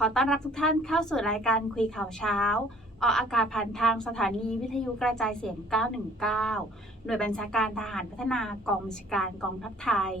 ขอต้อนรับทุกท่านเข้าสู่รายการคุยข่าวเช้าออกอากาศผ่านทางสถานีวิทยุกระจายเสียง 919 หน่วยบัญชาการทหารพัฒนากองบัญชาการกองทัพไทย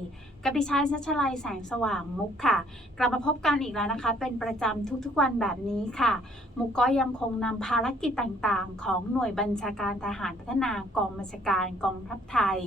กับดิฉันชัชลัยแสงสว่างมุกค่ะ กลับมาพบกันอีกแล้วนะคะ เป็นประจำทุกๆวันแบบนี้ค่ะ มุกก็ยังคงนำภารกิจต่างๆ ของหน่วยบัญชาการทหารพัฒนากองบัญชาการกองทัพไทย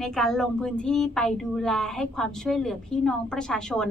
ในการลงพื้นที่ไปดูแลให้ความช่วยเหลือพี่น้องประชาชน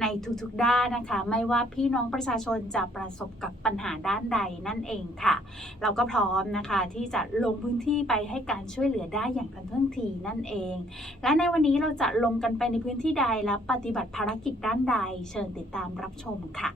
ในทุกๆด้านนะคะ ไม่ว่าพี่น้องประชาชนจะประสบกับปัญหาด้านใดนั่นเองค่ะ เราก็พร้อมนะคะที่จะลงพื้นที่ไปให้การช่วยเหลือได้อย่างทันท่วงทีนั่นเอง และในวันนี้เราจะลงกันไปในพื้นที่ใดและปฏิบัติภารกิจด้านใด เชิญติดตามรับชมค่ะ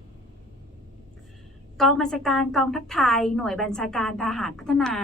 กองบัญชาการกองทัพไทย หน่วยบัญชาการทหารพัฒนา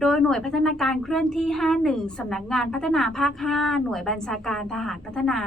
โดยหน่วยพัฒนาการเคลื่อนที่ 51 สำนักงานพัฒนาภาค 5 หน่วยบัญชาการทหารพัฒนา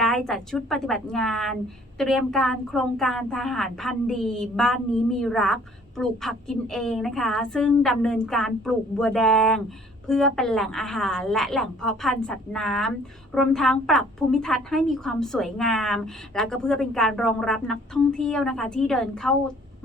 ได้จัดชุดปฏิบัติงานเตรียมการโครงการทหารพันธุ์ดี บ้านนี้มีรัก ปลูกผักกินเองนะคะ ซึ่งดำเนินการปลูกบัวแดง เพื่อเป็นแหล่งอาหารและแหล่งเพาะพันธุ์สัตว์น้ำรวมทั้งปรับภูมิทัศน์ให้มีความสวยงาม และก็เพื่อเป็นการรองรับนักท่องเที่ยวนะคะ ที่เดินเข้า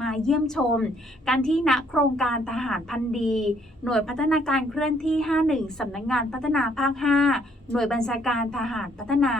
มาเยี่ยมชม การที่ณโครงการทหารพันธ์ดี หน่วยพัฒนาการเคลื่อนที่ 51 สำนักงงานพัฒนาภาค 5 หน่วยบัญชาการทหารพัฒนา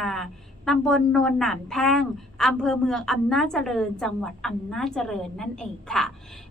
ตำบลโนนหนามแท่งอำเภอเมืองอำนาจเจริญ จังหวัดอำนาจเจริญนั่นเองค่ะ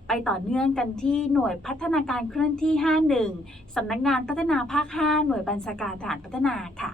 ไปต่อเนื่องกันที่หน่วยพัฒนาการเคลื่อนที่ 51 สำนักงานพัฒนาภาค 5 หน่วยบัญชาการทหารพัฒนาค่ะ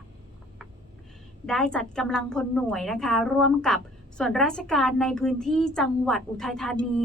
ได้จัดกำลังพลหน่วยนะคะ ร่วมกับ ส่วนราชการในพื้นที่จังหวัดอุทัยธานี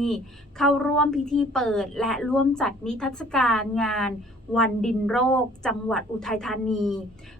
เข้าร่วมพิธีเปิด และร่วมจัดนิทรรศการงาน วันดินโรค จังหวัดอุทัยธานี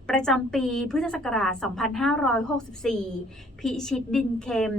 ประจำปีพุทธศักราช 2564 พิชิตดินเค็ม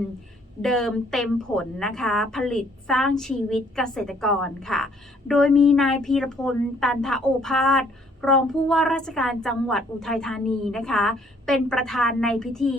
เดิมเต็มผลนะคะ ผลิตสร้างชีวิตเกษตรกรค่ะ โดยมีนายพีรพลตันทโอภาสรองผู้ว่าราชการจังหวัดอุทัยธานีนะคะ เป็นประธานในพิธี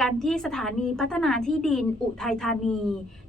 กันที่สถานีพัฒนาที่ดินอุทัยธานี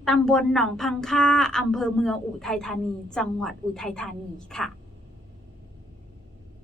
ตำบลหนองพังค่าอำเภอเมืองอุทัยธานี จังหวัดอุทัยธานีค่ะ